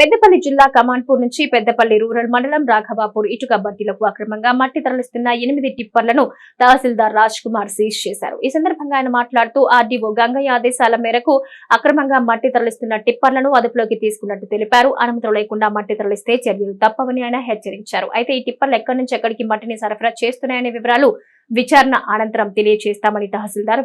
పెద్దపల్లి జిల్లా కమాన్పూర్ నుంచి పెద్దపల్లి రూరల్ మండలం రాఘవాపూర్ ఇటుక బట్టీలకు అక్రమంగా మట్టి తరలిస్తున్న ఎనిమిది టిప్పర్లను తహసీల్దార్ రాజ్ కుమార్ సీజ్ చేశారు. ఈ సందర్భంగా ఆయన మాట్లాడుతూ ఆర్డీఓ గంగయ్య ఆదేశాల మేరకు అక్రమంగా మట్టి తరలిస్తున్న టిప్పర్లను అదుపులోకి తీసుకున్నట్టు తెలిపారు. అనుమతులు లేకుండా మట్టి తరలిస్తే చర్యలు తప్పవని ఆయన హెచ్చరించారు. అయితే ఈ టిప్పర్లు ఎక్కడి నుంచి ఎక్కడికి మట్టిని సరఫరా చేస్తున్నాయనే వివరాలు విచారణ అనంతరం తెలియజేస్తామని తహసీల్దార్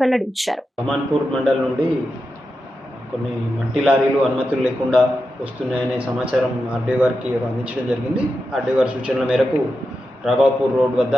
వెల్లడించారు. కమాన్పూర్ మండలం నుండి కొన్ని మట్టి లారీలు అనుమతులు లేకుండా వస్తున్నాయనే సమాచారం ఆర్డీఓ గారికి అందించడం జరిగింది. ఆర్డీఓ గారి సూచనల మేరకు రాఘవాపూర్ రోడ్ వద్ద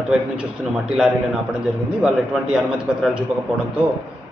అటువైపు నుంచి వస్తున్న మట్టి లారీలను ఆపడం జరిగింది. వాళ్ళు ఎటువంటి అనుమతి పత్రాలు చూపకపోవడంతో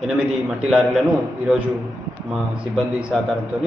ఎనిమిది మట్టి లారీలను ఈరోజు మా సిబ్బంది సహకారంతో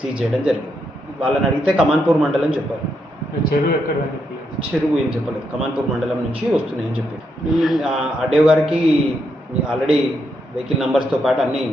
సీజ్ చేయడం జరిగింది. వాళ్ళని అడిగితే కమాన్పూర్ మండలం చెప్పారు. చెరువు ఎక్కడ చెరువు ఏం చెప్పలేదు. కమాన్పూర్ మండలం నుంచి వస్తున్నాయని చెప్పారు. అడ్డేవ్ గారికి ఆల్రెడీ వెహికల్ నంబర్స్తో పాటు అన్ని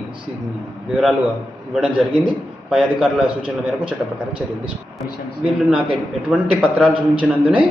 వివరాలు ఇవ్వడం జరిగింది. పై అధికారుల సూచనల మేరకు చట్ట ప్రకారం చర్యలు తీసుకున్నారు వీళ్ళు నాకు ఎటువంటి పత్రాలు చూపించినందునే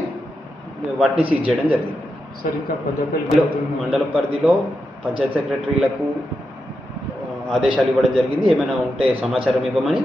వాటిని సీజ్ చేయడం జరిగింది. సార్ ఇంకా మండల పరిధిలో పంచాయత్ సెక్రటరీలకు ఆదేశాలు ఇవ్వడం జరిగింది. ఏమైనా ఉంటే సమాచారం ఇవ్వమని.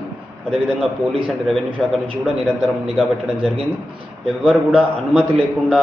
అదేవిధంగా పోలీస్ అండ్ రెవెన్యూ శాఖ నుంచి కూడా నిరంతరం నిఘా పెట్టడం జరిగింది. ఎవ్వరు కూడా అనుమతి లేకుండా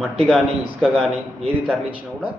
మట్టి కానీ ఇసుక కానీ ఏది తరలించినా కూడా